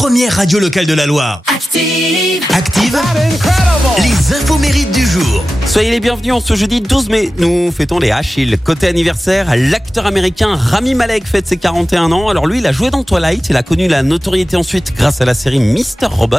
première radio locale de la Loire. Active. Active, les infos mérites du jour. Soyez les bienvenus en ce jeudi 12 mai. Nous fêtons les Achilles. Côté anniversaire, l'acteur américain Rami Malek fête ses 41 ans. Alors lui, il a joué dans Twilight. Il a connu la notoriété ensuite grâce à la série Mr. Robot.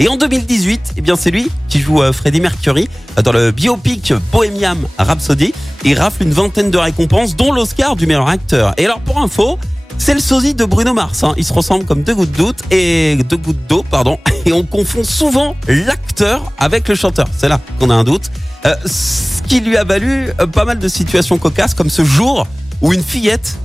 Et en 2018, eh bien, c'est lui qui joue euh, Freddie Mercury euh, dans le biopic Bohemian Rhapsody. Il rafle une vingtaine de récompenses, dont l'Oscar du meilleur acteur. Et alors, pour info, c'est le sosie de Bruno Mars. Hein. Ils se ressemblent comme deux gouttes d'eau et deux gouttes d'eau, pardon. Et on confond souvent l'acteur avec le chanteur. C'est là qu'on a un doute. Euh, ce qui lui a valu euh, pas mal de situations cocasses, comme ce jour où une fillette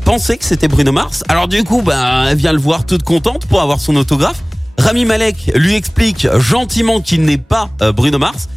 pensait que c'était Bruno Mars. Alors du coup, ben, elle vient le voir toute contente pour avoir son autographe. Rami Malek lui explique gentiment qu'il n'est pas euh, Bruno Mars.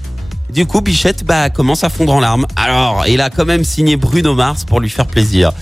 Du coup, Bichette bah, commence à fondre en larmes. Alors, il a quand même signé Bruno Mars pour lui faire plaisir.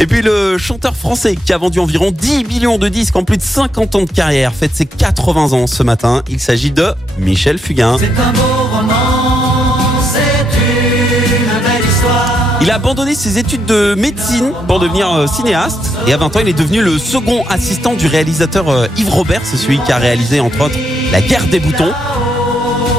Et puis le chanteur français qui a vendu environ 10 millions de disques en plus de 50 ans de carrière fête ses 80 ans ce matin. Il s'agit de Michel Fugain. C'est un beau roman, c'est une belle histoire. Il a abandonné ses études de médecine pour devenir euh, cinéaste et à 20 ans il est devenu le second assistant du réalisateur euh, Yves Robert, c'est celui qui a réalisé entre autres La guerre des boutons.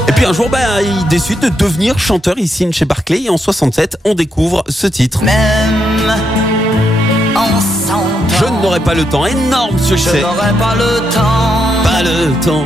Et puis un jour, bah, il décide de devenir chanteur. Il signe chez Barclay et en 67, on découvre ce titre. Même. Je n'aurai pas le temps. Énorme Je succès. n'aurai pas le temps. Pas le temps.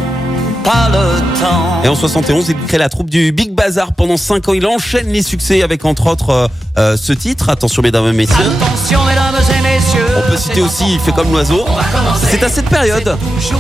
Pas le temps. Et en 71, il crée la troupe du Big Bazar. Pendant 5 ans, il enchaîne les succès avec entre autres euh, euh, ce titre. Attention mesdames et messieurs. Attention, mesdames et messieurs. On peut citer aussi Il fait comme l'oiseau. C'est à cette période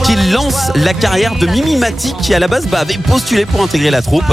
qu'il lance la carrière de Mimi Mati qui à la base bah, avait postulé pour intégrer la troupe.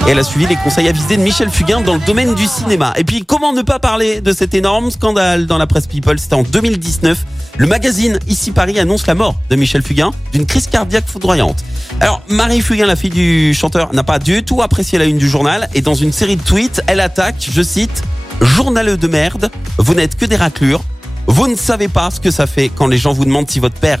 Elle a suivi les conseils avisés de Michel Fugain dans le domaine du cinéma. Et puis, comment ne pas parler de cet énorme scandale dans la presse People? C'était en 2019. Le magazine Ici Paris annonce la mort de Michel Fugain d'une crise cardiaque foudroyante. Alors, Marie Fugain, la fille du chanteur, n'a pas du tout apprécié la une du journal. Et dans une série de tweets, elle attaque, je cite, Journaleux de merde, vous n'êtes que des raclures. Vous ne savez pas ce que ça fait quand les gens vous demandent si votre père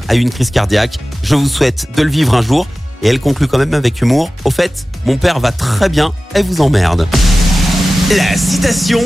a eu une crise cardiaque. Je vous souhaite de le vivre un jour. Et elle conclut quand même avec humour. Au fait, mon père va très bien, elle vous emmerde. La citation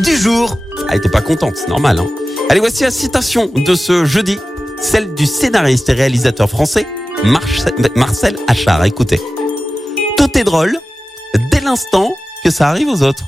du jour. Elle était pas contente, c'est normal. Hein. Allez, voici la citation de ce jeudi, celle du scénariste et réalisateur français Marcel, Marcel Achard. Écoutez, tout est drôle dès l'instant que ça arrive aux autres.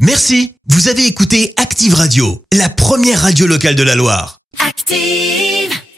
Merci. Vous avez écouté Active Radio, la première radio locale de la Loire. Active.